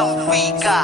Wika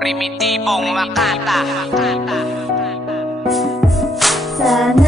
Primitibong Makata Sana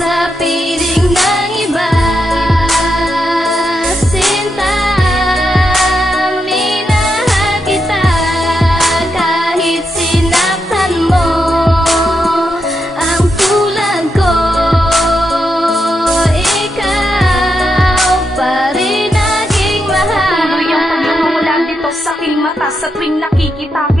mata Sa tuwing nakikita kita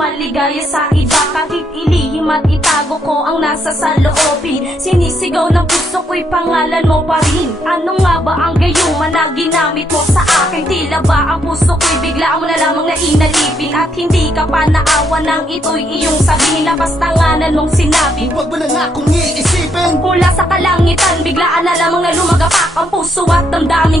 maligaya sa iba. Kahit ilihim at itago ko ang nasa sa loobin. Sinisigaw ng puso ko'y pangalan mo pa rin. Ano nga ba ang gayuma na ginamit mo sa akin? Tila ba ang puso ko'y bigla mo na lamang na inalipin At hindi ka pa naawa ng ito'y iyong sabihin Lapas tanganan mong sinabi. Huwag mo na nga akong iisipin. Mula sa kalangitan, biglaan na lamang na lumagapak Ang puso at damdamin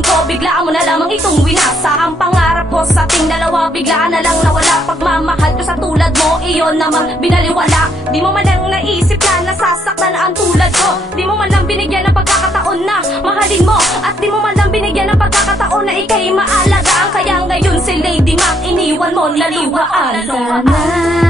ko, biglaan mo na lamang itong winasa Ang pangarap ko sa ating dalawa, biglaan na lang nawala. Pagmamahal ko sa tulad mo, iyon naman binaliwala. Di mo man lang naisip na nasasaktan na ang tulad ko. Di mo man lang binigyan ng pagkakataon na mahalin mo. At di mo man lang binigyan ng pagkakataon na ikay maalagaan. Kaya ngayon si Lady Mac, iniwan mo lalugaan Sana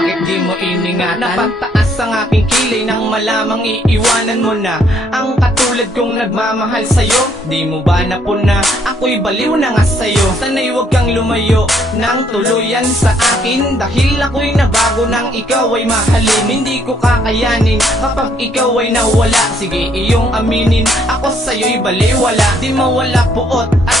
inalay, bakit di mo iningatan? Napagtaas ang aking kilay nang malamang iiwanan mo na. Ang katulad kong nagmamahal sa'yo Di mo ba napuna? Ako'y baliw na nga sa'yo. Sana'y huwag kang lumayo ng tuluyan sa akin. Dahil ako'y nabago nang ikaw ay mahalin. Hindi ko kakayanin kapag ikaw ay nawala. Sige iyong aminin, ako sa'yo'y baliwala. Di mawala puot at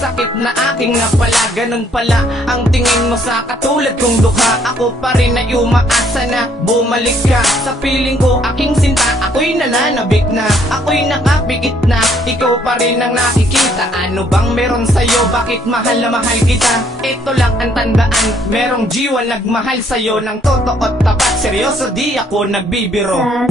sakit na aking napala. Ganun pala ang tingin mo sa katulad kong dukha Ako pa rin ay umaasa na bumalik ka Sa piling ko aking sinta Ako'y nananabik na Ako'y nakapikit na Ikaw pa rin ang nakikita Ano bang meron sa'yo? Bakit mahal na mahal kita? Ito lang ang tandaan Merong jiwa nagmahal sa'yo Nang totoo at tapat Seryoso di ako nagbibiro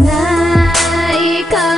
Sana ikaw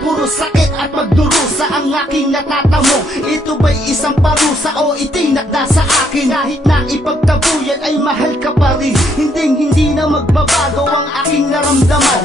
Puro sakit at magdurusa ang aking natatamo. Ito ba'y isang parusa o itinakda sa akin? Kahit na ipagtabuyan ay mahal ka pa rin. Hindi hindi na magbabago ang aking naramdaman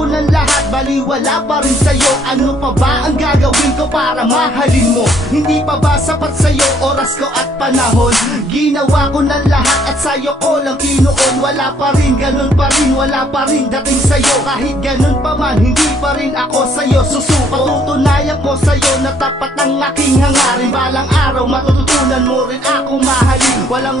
baliwala pa rin sa'yo. Ano pa ba ang gagawin ko para mahalin mo? Hindi pa ba sapat sa'yo oras ko at panahon? Ginawa ko ng lahat at sa'yo ko lang kinuon. Wala pa rin, ganun pa rin, wala pa rin dating sa'yo. Kahit ganun pa man, hindi pa rin ako sa'yo. Susuko Patutunayan ko sa'yo na tapat ang aking hangarin. Balang araw matututunan mo rin ako mahalin Walang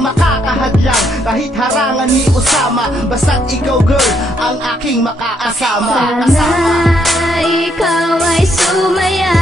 makakahadlang kahit harangan ni Osama. Basta't ikaw girl, ang aking makaasama. Sana ikaw ay sumaya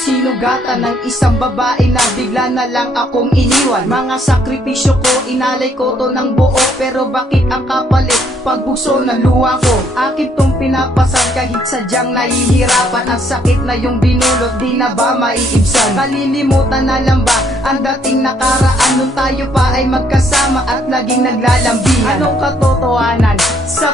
sinugatan ng isang babae na bigla na lang akong iniwan Mga sakripisyo ko, inalay ko to ng buo Pero bakit ang kapalit? Pagbukso ng luha ko Akin tong pinapasal kahit sadyang nahihirapan Ang sakit na yung binulot, di na ba maiibsan? Kalilimutan na lang ba ang dating nakaraan Nung tayo pa ay magkasama at laging naglalambihan Anong katotohanan? Sa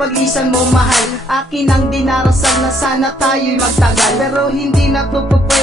paglisan mo mahal Akin ang dinarasal na sana tayo'y magtagal Pero hindi na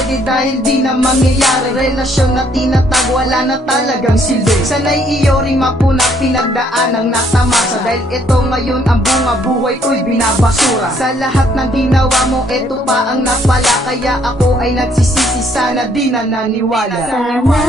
pwede dahil di na mangyayari. Relasyon na tinatag wala na talagang silbi. Sana'y iyo rin mapuna pinagdaan ang natamasa Dahil ito ngayon ang bunga buhay ko'y binabasura. Sa lahat ng ginawa mo ito pa ang napala. Kaya ako ay nagsisisi sana di na naniwala. Sana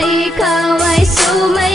ikaw ay sumaya